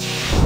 Huh.